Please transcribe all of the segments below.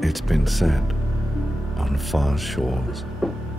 It's been said, on far shores,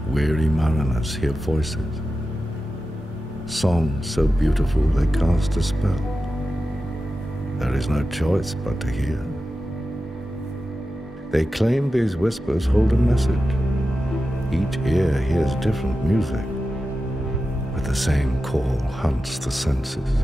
weary mariners hear voices, songs so beautiful they cast a spell. There is no choice but to hear. They claim these whispers hold a message. Each ear hears different music, but the same call hunts the senses.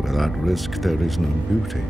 Without risk, there is no beauty.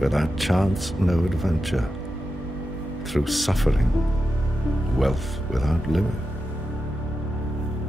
Without chance, no adventure. Through suffering, wealth without limit.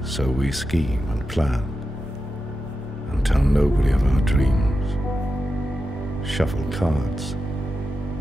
So we scheme and plan and tell nobody of our dreams. Shuffle cards,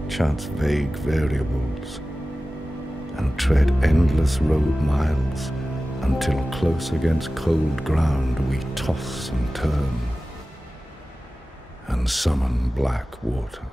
chance vague variables, and tread endless road miles until close against cold ground we toss and turn and summon black water.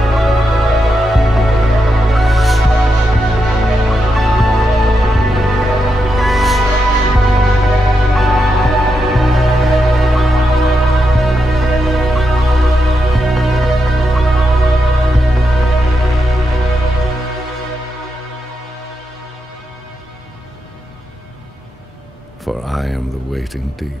For I am the waiting deep,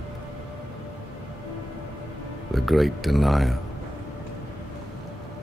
the great denier,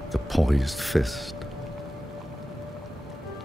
the poised fist,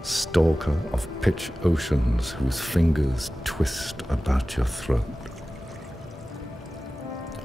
stalker of pitch oceans whose fingers twist about your throat.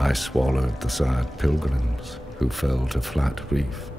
I swallowed the sad pilgrims who fell to flat reef,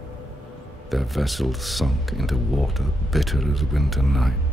their vessels sunk into water bitter as winter night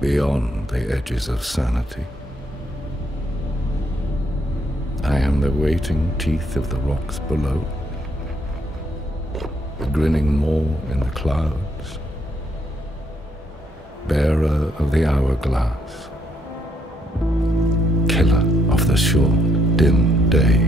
beyond the edges of sanity. I am the waiting teeth of the rocks below, the grinning maw in the clouds, bearer of the hourglass, killer of the short, dim day,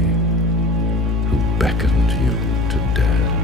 who beckoned you to dare.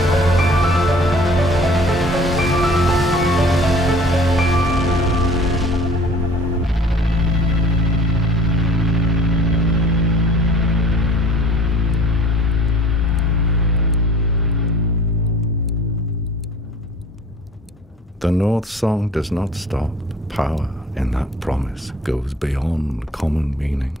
The North Song does not stop. Power in that promise goes beyond common meanings.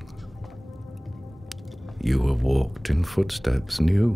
You have walked in footsteps new.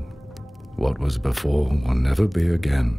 What was before will never be again.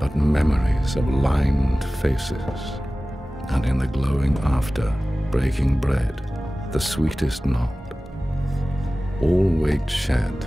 But memories of lined faces, and in the glowing after, breaking bread, the sweetest knot, all weight shed,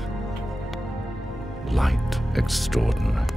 light extraordinary.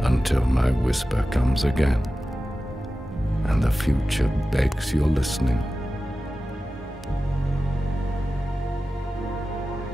Until my whisper comes again, and the future begs your listening.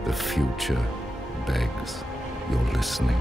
The future begs your listening.